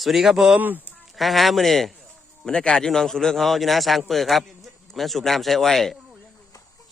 สวัสดีครับผมฮ่าฮ่ามื้อนี้บรรยากาศอยู่หนองสุเลือกเฮาอยู่นะสร้างเปิดครับแมาสูบน้ำใส่อ้อย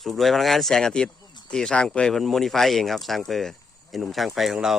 สูบโดยพลังงานแสงอาทิตย์ที่สร้างเปิดเพิ่นโมดิฟายเองครับสร้างเปิดไอ้หนุ่มช่างไฟของเรา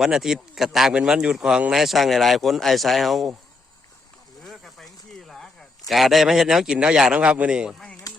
วันอาทิตย์กระตางเป็นวันหยุดของนายสร้างหลายๆคนไอ้สายเฮาเออกับไปที่หละกับกาได้มาเฮ็ดแนวกินแนวอยากนะครับมื้อนี้ไม่งั้น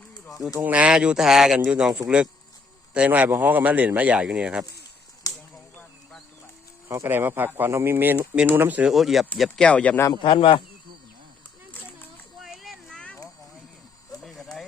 มีอยู่หรอกอยู่ทงนาอยู่ทากันอยู่หนองสุกเลือกแต่น้อยบ่ฮ้อกันมาเล่นมาอยากอยู่นี่ครับ เขาก็ได้มาพักควันเขามีเมนูเมนูน้ำเสือโอ้เหยียบเหยียบแก้วเหยียบน้ำพันว่า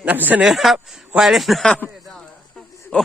นำเสนอครับควายเล่นน้ำโอ้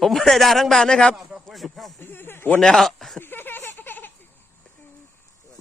ผมไม่ได้ด่าทั้งบ้านนะครับอุ่นแล้ว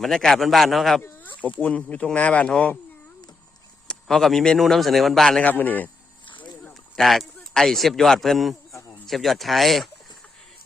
บรรยากาศบ้านๆเขาครับอบอุ่นอยู่ตรงหน้าบ้านเขาเขาก็มีเมนูนำเสนอบ้านๆนะครับมื้อนี้จากไอ้เชฟยอดเพิ่นเชฟยอดใช้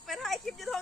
ไปถ่ายคลิปอยู่ต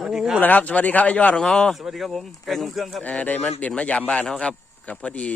รงนั้นเปิดโอ้ละครับ สวัสดีครับไอ้ยอดของเขาสวัสดีครับผมไก่ทรงเครื่องครับเอ่อได้มาเด่นมายามบ้านเขาครับกับพอดี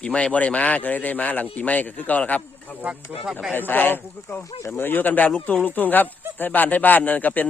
ปีใหม่บ่ได้มาก็เลยได้มาหลังปีใหม่ก็คือเก่าแล้วครับผักสุภาพครับไก่ไก่กูซ้ายเก่ากูคือเก่าเสมออยู่กันแบบลูกทุ่งลูกทุ่งครับไทยบ้านไทยบ้านนั่นก็เป็น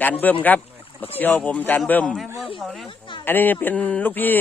จานเบิ้มครับบักเชียวผมจานเบิ้มอันนี้เป็นลูกพี่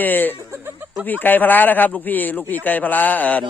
ลูกพี่ไก่พลานะครับ ลูกพี่ลูกพี่ไก่พลาเอ่อ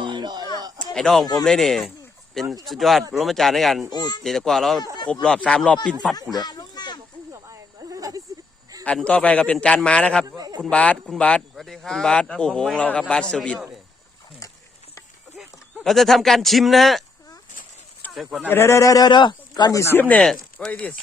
ไอ้ดองผมเลยนี่ เป็นสุดยอดรมาจารย์ด้วยกันโอ้เจ๊กว่าแล้วครบรอบสามรอบปิ้นฟัดเลย อันต่อไปก็เป็นจานมานะครับ คุณบาสคุณบาสสวัสดีครัคุบณบาสโอ้โหของเราครับบาสเซอร์วิสเราจะทำการชิมนะฮะใช้ขวดน้ำเดี๋ยวเดี๋ยวเดี๋ยวเดี๋ยวเดี๋ยวก่อนที่ชิมเนี่ยโอ้ยดิส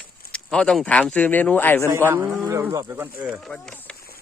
เขาต้องถามซื้อเมนูไอ้เพิ่นก่อน เร็วรวบไปก่อนเออ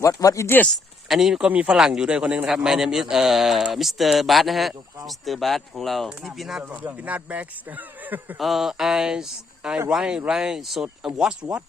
what what is this อันนี้ก็มีฝรั่งอยู่ด้วยคนหนึงนะครับ my name is เอ่อ Mr. Bart นะฮะ Mr. Bart ของเรา นี่ปีนัทป่ะปีนัทแบ็กส์เอ่อ I I write write so uh, watch what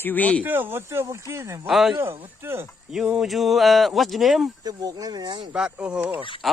TV เจอวัตเจอเมื่อกี้เนี่ยวัตเอ้ยเจอวัตเจอ you you uh what's your name จะบวกได้ไหมบัตโอ้โห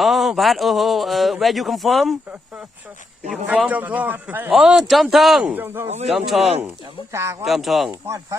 oh Bart oh uh, where you come from you come from จอมทอง oh จอมทองจอมทองจอมทองมึงจากจอมทองฮอดไฟ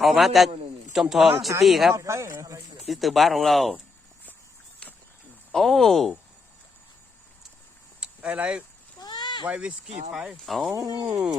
เขามาแต่จอมทองซิตี้ครับมิสเตอร์บาสของเรา โอ้อะไร ไววิสกี้ไฟเอ้า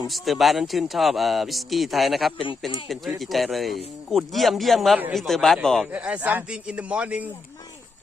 มิสเตอร์บาสนั้นชื่นชอบเอ่อวิสกี้ไทยนะครับ เป็นเป็นเป็นชีวิตจิตใจเลย กูดเยี่ยมเยี่ยมครับมิสเตอร์บาสบอกไอ้ something in the morning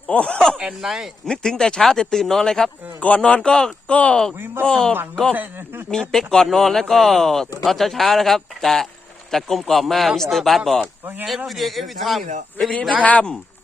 โอ้ and night นึกถึงแต่เช้าแต่ตื่นนอนเลยครับ ก่อนนอนก็ก็ก็ก็มีเป๊กก่อนนอนแล้วก็ตอนเช้าๆนะครับ จะจะกลมกล่อมมากมิสเตอร์บาสบอก every day every time เอฟพีท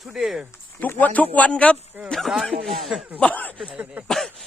today ำทุกวันทุกวันครับ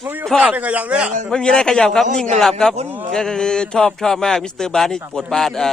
มึงอยู่ข้างในขยับเลยไม่มีอะไรขยับครับ นิ่งไม่หลับครับก็คือชอบชอบมากมิสเตอร์บาร์นี่ปวดบาดเอ่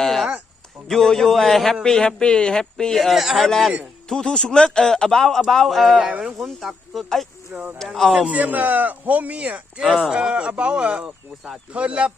อยูยูเอ่อแฮปปี้แฮปปี้แฮปปี้เอ่อไทยแลนด์ทูทูสุกเลิกเอ่อ about about เอ่อใหญ่มันคนตักสุดไอ้เซียมเซียมเอ่อโฮมี่อะ yes เอ่อ about เอ่อ third lap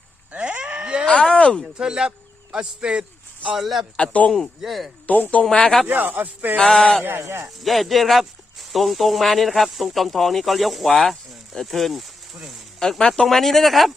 อ้าว yes third lap a state a lap อะตรง yeah ตรงตรงมาครับ yeah a state อ่า yeah yeah เย่เย่ครับ ตรงตรงมานี่นะครับ ตรงจอมทองนี่ก็เลี้ยวขวาเออเทิร์นเออมาตรงมานี่นะครับ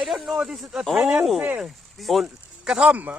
I don't know this is a โอ้ Thailand fair โอ้กระท่อมเหรอ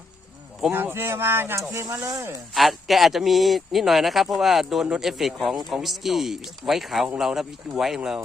ผมเซมาอย่างเซมาเลยอาจแกอาจจะมีนิดหน่อยนะครับ เพราะว่าโดนโดนเอฟเฟกต์ของของวิสกี้ไว้ขาวของเราครับวิสกี้ไว้ของเรา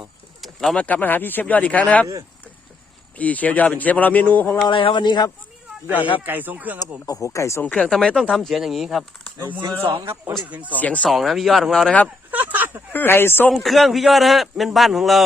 เรามากลับมาหาพี่เชฟยอดอีกครั้งนะครับ พี่เชฟยอดเป็นเชฟของเราเมนูของเราอะไรครับวันนี้ครับพี่ ยอดครับ ไก่ทรงเครื่องครับผมโอ้โหไก่ทรงเครื่องทำไมต้องทำเสียงอย่างนี้ครับ เสียงสองครับโอ้ยเสียงสองเสียงสองนะพี่ยอดของเรานะครับ ไก่ทรงเครื่องพี่ยอดนะฮะเป็นบ้านของเรา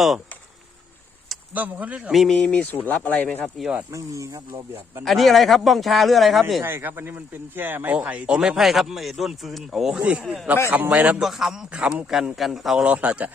เบิ่มคนนี้เหรอมีมีมีสูตรลับอะไรไหมครับพี่ยอด ไม่มีครับเราแบบบ้าๆอันนี้อะไรครับบ้องชาหรืออะไรครับนี่ ไม่ใช่ครับ อันนี้มันเป็นแค่ไม้โอ้ไผ่โอ้ไม้ไผ่ครับที่เาาทำไอ้ด้นฟืน โอ้นี่เราคำไว้นะมาคคำกันกันเตาเราอาจจะ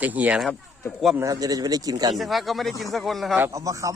จะเหี่ยนะครับจะคว่ำนะครับจะได้จะไม่ได้กินกัน สักพักก็ไม่ได้กินสักคนนะครับครับำเอามาคอ่า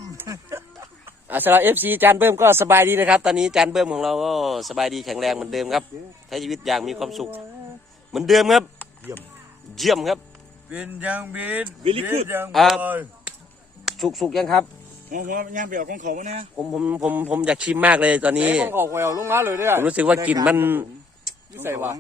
สำหรับเอฟซีจานเบิ้มก็สบายดีนะครับ ตอนนี้จานเบิ้มของเราก็สบายดีแข็งแรงเหมือนเดิมครับใช้ชีวิตอย่างมีความสุข เหมือนเดิมครับ เยี่ยมเยี่ยมครับำบินยังบิน Very good บินยังอ่าบอยสุกสุกยังครับหัวหัวย่างไปออกของเขาวะเนี่ยผมผมผมผมอยากชิมมากเลยตอนนี้ของเขาแหววลงมาเลยด้วยผมรู้สึกว่ากลิ่นมันนี่ใส่วะ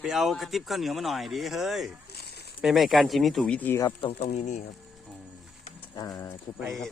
ไปเอากระติบข้าวเหนียวมาหน่อยดิเฮ้ยไม่ไม่การชิมนี่ถูกวิธีครับ ต้องต้องนี่นี่ครับอ่าชุบไปไอครับ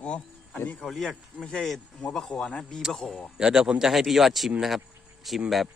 โอ้ อันนี้เขาเรียกไม่ใช่หัวปลาคอนะ บีปลาคอเดี๋ยวเดี๋ยวผมจะให้พี่ยอดชิมนะครับ ชิมแบบ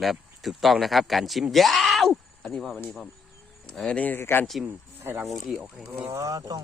แบบถูกต้องนะครับ การชิมยาว อันนี้ว่าอันนี้พ่อมอันนี้คือการชิมให้รางวงพี่โอเคอ๋อต้อง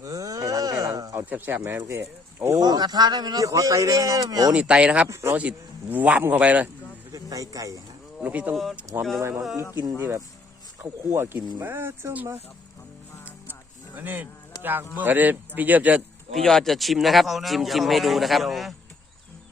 เอให้หลังให้หลังเอาแซ่บๆไหมลูกพี่โอ้ขอกระทะได้ไหมเนาะพี่ขอไตได้ไหมโอ้นี่ไตนะครับเราสิวับเข้าไปเลยไตไก่ฮะลูกพี่ต้องหอมยังไงบ้างมีกลินที่แบบข้าวคั่วกลินมาเจ้ามาอันนี้จากเมือง แล้วเดี๋ยวพี่เยิบจะ พี่ยอดจะชิมนะครับชิมชิมให้ดูนะครับ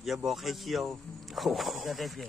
อย่าบอกให้เคี้ยวโอ้โหจะได้เปลี่ยน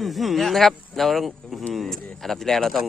อื้อหือนะครับ เราต้องอื้อหืออันดับที่แรกเราต้อง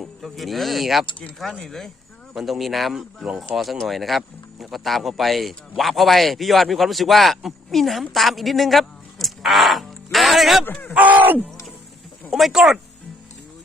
นี่ครับ กินข้าวนี่เลยมันต้องมีน้ำหลวงคอสักหน่อยนะครับ แล้วก็ตามเข้าไปวาบเข้าไป พี่ยอดมีความรู้สึกว่าอื้อมีน้ำตามอีกนิดนึงครับ อ่ามาเลยครับโอ้โอ้ my god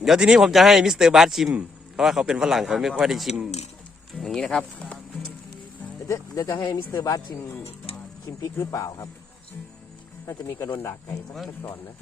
เดี๋ยวทีนี้ผมจะให้มิสเตอร์บาร์ชิม เพราะว่าเขาเป็นฝรั่งเขาไม่ค่อยได้ชิม อย่างนี้นะครับเดี๋ยว จะเดี๋ยวจะให้มิสเตอร์บาร์ชิมชิมพริกหรือเปล่าครับ น่าจะมีกระดนดากไก่สักสักตอนนะ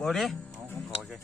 บอกดิเอาของเขาใช่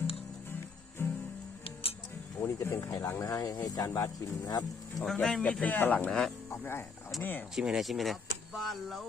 โอ้นี่จะเป็นไข่หลังนะฮะให้ให้จานบาร์ชิมนะครับเอาแกะแกะเป็นฝรั่งนะฮะเอาไม่ได้เอาอันนี้ชิมให้หน่อยชิมให้หน่อยบ้านเรา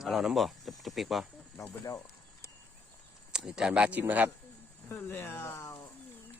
เอาเราน้ำบ่จะจะเปีกบ่เราไปแล้วนี่จานบาสชิมนะครับ แล้ว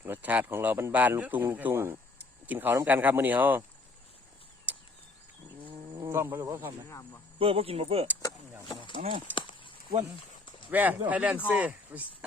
รสชาติของเราบ้านๆลูกตุ้งลูกตุ้งกินข้าวน้ำกันครับมื้อนี้เฮา ซ่อมไปเลยว่าซ่อมนะเปื้อบ่กินบ่เปื้อเอาไหมแว่ไทยแลนด์ซี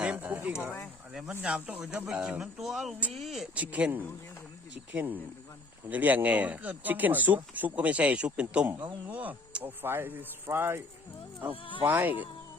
เนมคุกกิ้งเหรออันนี้มันหยาบตัวจะไปกินมันตัวลูกพี่ชิคเก้นชิคเก้นผมจะเรียกไงชิคเก้นซุปซุปก็ไม่ใช่ซุปเป็นต้มเรามึงรู้โอ้ไฟไฟเอาฟราย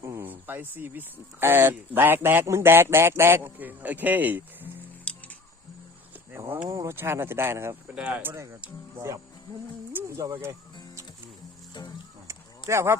อืมไปซีวิสเอ่อแดกแดกมึงแดกแดกแดกโอเคครับโอเคเนี่ยโอ้รสชาติน่าจะได้นะครับเป็นได้ก็ได้กันจะเอาไปไง แซ่บครับ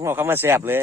หัวเขามาแซ่บเลย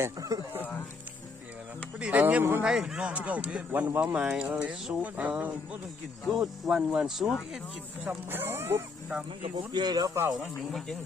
พอดีได้เงี้ยเหมือนคนไทยน้องเจ้าพี่วันว้าไม้เออซุปเออบ่ต้องกินกูดวันวันซุปกินซ้ำปุ๊บตามมันกักับบพวปุ๊กบเปี้ยแล้วเปล่านะหิวไม่กิน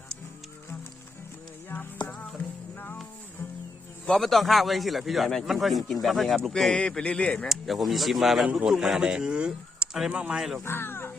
บอไม่ต้องข้าวไว้สิแหละพี่ยอดไม่ไม่กินกินแบบนี้ครับลูกเปตุ้งไปเรื่อยๆไหมเดี๋ยวผมจะชิมมามันโหดขนาดไหนถืออะไรมากมายหรอก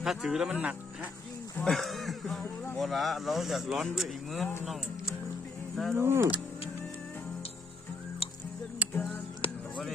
ถ้าถือแล้วมันหนักฮะ โมละเราจะร้อนด้วยอีมือน้องอืม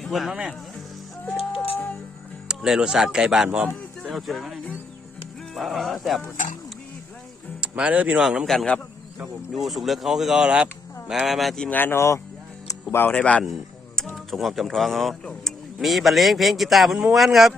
ควรมาแม่เลยรสชาติไก่บ้านพร้อมใส่เอาเฉยมาเนี่ยว้าวแซ่บมาเด้อพี่น้องน้ำกันครับครับผมอยู่สุกเลือกเขาคือเขาครับ มามามาทีมงานเขาผู้เบาไทยบ้านสงหอกจำทองเขามีบรรเลงเพลงกีตาร์ม้วนๆครับ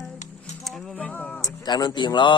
จากดนตรีของเรา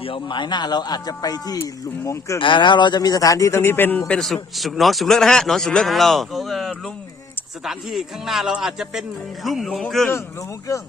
เดี๋ยวหมายหน้าเราอาจจะไปที่หลุมมองเกิ้งอ่าแล้วเราจะมีสถานที่ตรงนี้เป็นเป็นสุกสุกน้องสุกเลือกนะฮะน้องสุกเลือกของเราเขาก็ลุ่มสถานที่ข้างหน้าเราอาจจะเป็นลุ่มหมลุอมงมุ้งเกิ้เกิ้งงหลุมมุ้งเกิ้ง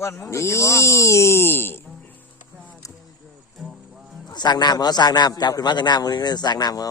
วันมุ้งนี่เกิ้งสร้างน้ำเขาสร้างน้ำจับขึ้นมาจากน้ำมือนี้สร้างน้ำเขา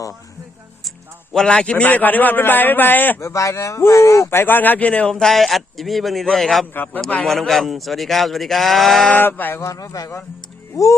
วันลาคลิปนี้ไปก่อนดีกว่าบ๊ายบายบ๊ายบายบ๊ายบายนะบ๊ายวู้บายนะ ไปก่อนครับพี่ในผมไทยอัดอีมี่เบื้องนี้เรื่อยๆครับครับ ผมบ๊ายบาย มวนน้ำกันสวัสดีครับสวัสดีครับ๊ายบบายก่อนบ๊ายบายก่อนวู้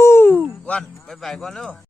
วันบ๊ายบายก่อนเร็ว